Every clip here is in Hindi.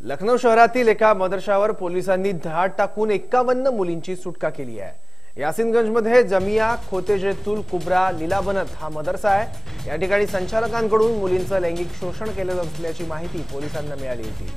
लखनौ शहरातील एका मदरशावर पोलिसांनी धाड टाकून एक्कावन्न मुलींची सुटका केली आहे. यासिनगंजमध्ये जमिया खोतेजेतुल कुब्रा लिलाबनत हा मदरसा आहे. या ठिकाणी संचालकांकडून मुलींचं लैंगिक शोषण केलं असल्याची माहिती पोलिसांना मिळाली होती.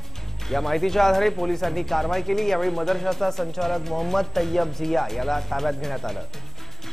या माहितीच्या आधारे पोलिसांनी कारवाई केली. यावेळी मदरशाचा संचालक मोहम्मद तय्यब झिया याला ताब्यात घेण्यात आलं.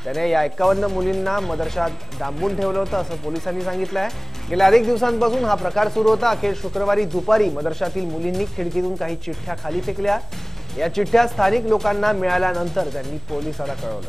त्याने या एकावन्न मुलींना मदरशात डांबून ठेवलं होतं असं पोलिसांनी सांगितलं आहे. गेल्या अनेक दिवसांपासून हा प्रकार सुरू होता. अखेर शुक्रवारी दुपारी मदरशातील मुलींनी खिडकीतून काही चिठ्ठ्या खाली फेकल्या. या चिठ्ठ्या स्थानिक लोकांना मिळाल्यानंतर त्यांनी पोलिसाला कळवलं.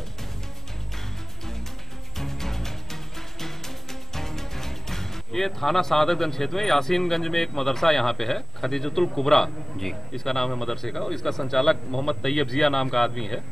ये थाना सादतगंज क्षेत्र में यासीनगंज में एक मदरसा यहाँ पे है खदीजतुल कुबरा। जी। इसका नाम है मदरसे का और इसका संचालक मोहम्मद तैयब जिया नाम का आदमी है।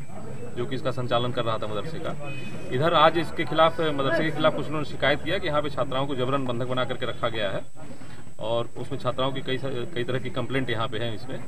जो कि इसका संचालन कर रहा था मदरसे का। इधर आज इसके खिलाफ मदरसे के खिलाफ कुछ लोगों ने शिकायत किया कि यहाँ पे छात्राओं को जबरन बंधक बना करके रखा गया है और उसमें छात्राओं की कई कई तरह की कंप्लेंट यहाँ पे है इसमें।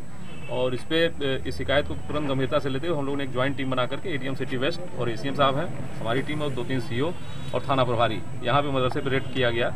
और इस पर इस शिकायत को तुरंत गंभीरता से लेते हुए हम लोगों ने एक ज्वाइंट टीम बना करके एडीएम सिटी वेस्ट और एसीएम साहब हैं हमारी टीम और दो तीन सीओ और थाना प्रभारी। यहाँ पे मदरसे पर रेड किया गया।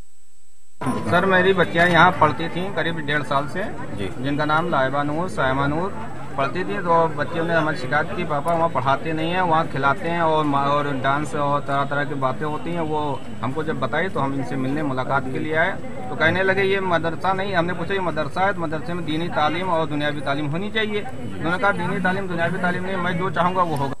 सर मेरी बच्चियाँ यहाँ पढ़ती थी करीब डेढ़ साल से जी। जिनका नाम लाइबा नूर सायमा नूर पढ़ती थी तो बच्चों ने हमें शिकायत की, पापा, वहाँ पढ़ाते नहीं हैं, वहाँ खिलाते हैं और और डांस और तरह तरह की बातें होती हैं, वो हमको जब बताई तो हम इनसे मिलने मुलाकात के लिए आए। तो कहने लगे, ये मदरसा नहीं, हमने पूछा, ये मदरसा है तो मदरसे में दीनी तालीम और दुनियावी तालीम होनी चाहिए। उन्होंने कहा, दीनी तालीम, दुनियावी तालीम नहीं, मैं जो चाहूँगा वो होगा।